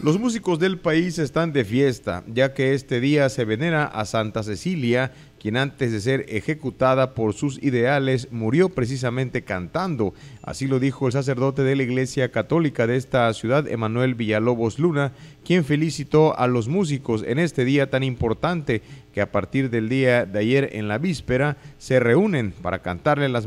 Los músicos del país están de fiesta, ya que este día se venera a Santa Cecilia, quien antes de ser ejecutada por sus ideales murió precisamente cantando. Así lo dijo el sacerdote de la Iglesia Católica de esta ciudad, Emanuel Villalobos Luna, quien felicitó a los músicos en este día tan importante que a partir del día de ayer en la víspera se reúnen para cantarle las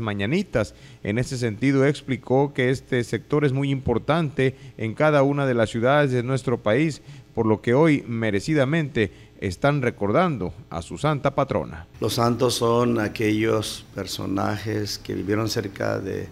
mañanitas. En ese sentido explicó que este sector es muy importante en cada una de las ciudades de nuestro país, por lo que hoy merecidamente están recordando a su santa patrona. Los santos son aquellos personajes que vivieron cerca de,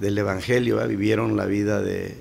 del Evangelio, vivieron la vida de,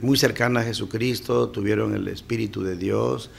muy cercana a Jesucristo, tuvieron el Espíritu de Dios,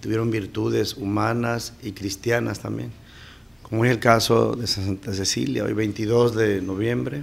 tuvieron virtudes humanas y cristianas también, como es el caso de Santa Cecilia, hoy 22 de noviembre.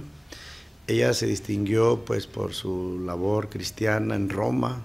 Ella se distinguió pues por su labor cristiana en Roma,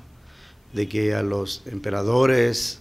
de que a los emperadores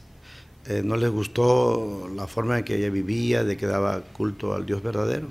eh, no les gustó la forma en que ella vivía, de que daba culto al Dios verdadero.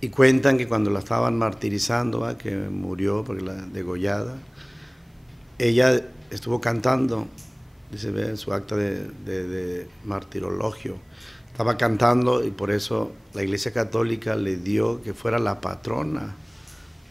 Y cuentan que cuando la estaban martirizando, que murió porque la degollada, ella estuvo cantando, dice en su acta de martirologio, estaba cantando y por eso la Iglesia Católica le dio que fuera la patrona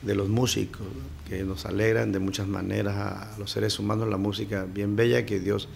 de los músicos, que nos alegran de muchas maneras a, los seres humanos, la música bien bella que Dios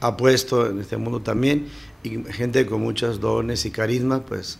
ha puesto en este mundo también, y gente con muchos dones y carismas, pues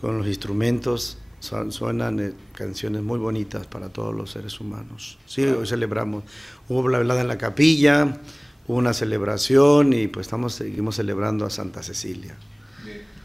con los instrumentos suenan eh, canciones muy bonitas para todos los seres humanos. Sí, hoy celebramos, hubo la velada en la capilla, hubo una celebración y pues estamos, seguimos celebrando a Santa Cecilia.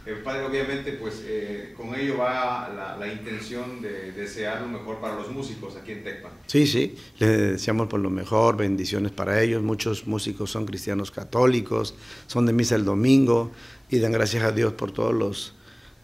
El padre, obviamente, pues eh, con ello va la, intención de desear lo mejor para los músicos aquí en Tecpan. Sí, sí, les deseamos por lo mejor, bendiciones para ellos. Muchos músicos son cristianos católicos, son de misa el domingo y dan gracias a Dios por todos los,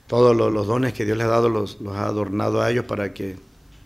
todos los, dones que Dios les ha dado, los, los ha adornado a ellos para que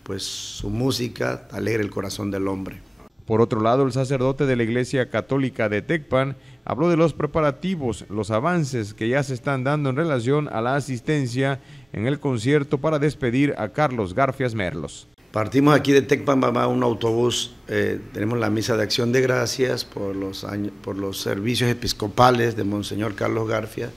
pues su música alegre el corazón del hombre. Por otro lado, el sacerdote de la Iglesia Católica de Tecpan habló de los preparativos, los avances que ya se están dando en relación a la asistencia en el concierto para despedir a Carlos Garfias Merlos. Partimos aquí de Tecpan, va un autobús, eh, tenemos la misa de acción de gracias por los, por los servicios episcopales de Monseñor Carlos Garfias,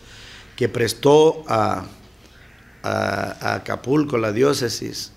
que prestó a, a Acapulco, la diócesis,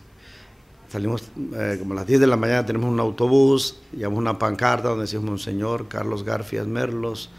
Salimos eh, como a las 10 de la mañana, tenemos un autobús, llevamos una pancarta donde decimos Monseñor Carlos Garfias Merlos.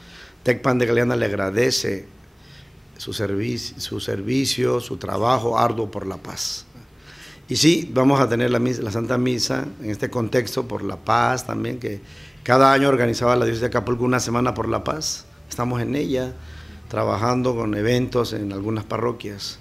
Tecpan de Galeana le agradece su, servicio, su servicio, su trabajo arduo por la paz. Y sí, vamos a tener la, la Santa Misa en este contexto por la paz también, que cada año organizaba la Diócesis de Acapulco una semana por la paz. Estamos en ella, trabajando con eventos en algunas parroquias.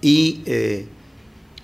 Y eh,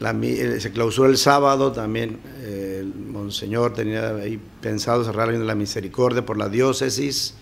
eh, se clausuró el sábado también, eh, el monseñor tenía ahí pensado cerrar la misericordia por la diócesis,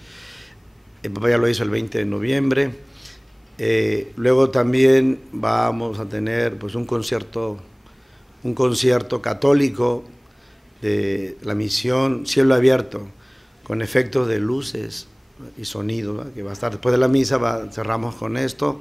el papá ya lo hizo el 20 de noviembre, eh, luego también vamos a tener pues un concierto, un concierto católico de la misión Cielo Abierto, con efectos de luces y sonido, que va a estar después de la misa, va, cerramos con esto,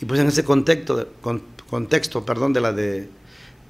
y pues en ese contexto, contexto perdón, de la de,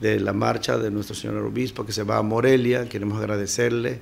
de la marcha de nuestro señor obispo que se va a Morelia, queremos agradecerle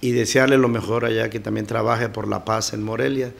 y desearle lo mejor allá, que también trabaje por la paz en Morelia.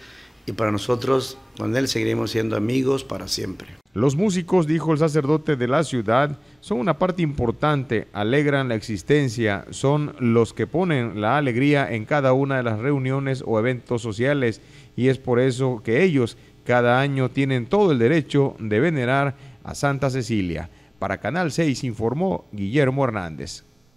Y para nosotros, con él seguiremos siendo amigos para siempre. Los músicos, dijo el sacerdote de la ciudad, son una parte importante, alegran la existencia, son los que ponen la alegría en cada una de las reuniones o eventos sociales y es por eso que ellos cada año tienen todo el derecho de venerar a Santa Cecilia. Para Canal 6 informó Guillermo Hernández.